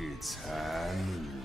It's high noon.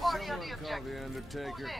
Party on the Call objective. the Undertaker.